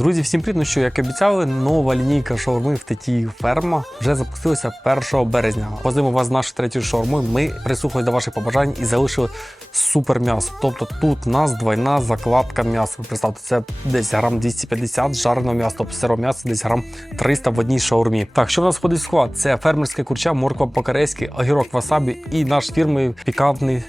Друзі, всім привіт! Ну що, як обіцяли, нова лінійка шаурми в Теті Ферма вже запустилася 1 березня. Позимо вас з нашої третьої шаурми. Ми прислухали до ваших побажань і залишили супер м'ясо. Тобто тут у нас двойна закладка м'яса. Ви представте, це десь грам 250 жареного м'яса, тобто сирого м'яса десь грам 300 в одній шаурмі. Так, що в нас входить в склад? Це фермерське курча, морква по-корейськи, огірок васабі і наш фірмовий пікантний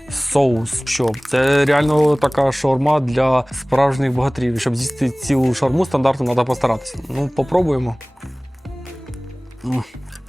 соус. Що це реально така шаурма для справжніх богатирів. Щоб з'їсти цілу шаурму стандартну, треба постаратися. Ну, попробуємо.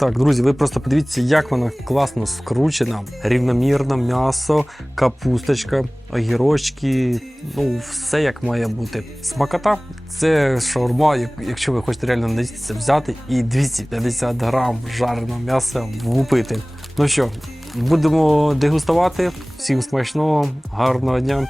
Так, друзі, ви просто подивіться, як вона класно скручена, рівномірно м'ясо, капусточка, огірочки, ну все як має бути. Смакота це шаурма, якщо ви хочете реально наїстися, взяти і 250 грам жареного м'яса влупити. Ну що, будемо дегустувати. Всім смачного, гарного дня.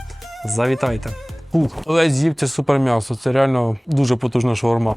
Завітайте. Ух, але з'їв це супер м'ясо. Це реально дуже потужна шаурма.